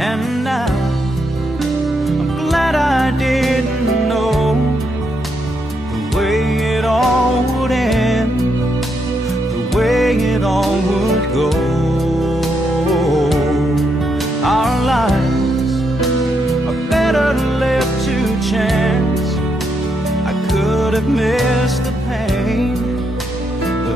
And now, I'm glad I didn't know the way it all would end, the way it all would go. Our lives are better left to chance. I could have missed the pain,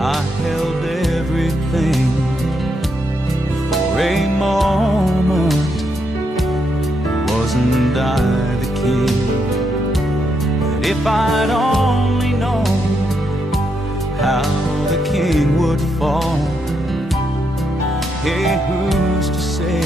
I held everything for a moment. Wasn't I the king? But if I'd only known how the king would fall, hey, who's to say?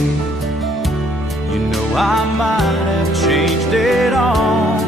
You know I might have changed it all,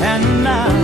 and now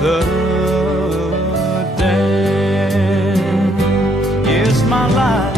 the dance. Yes, my life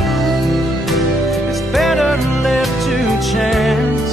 is better left to chance.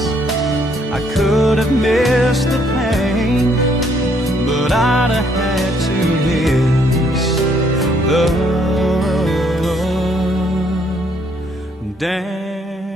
I could have missed the pain, but I'd have had to miss the dance.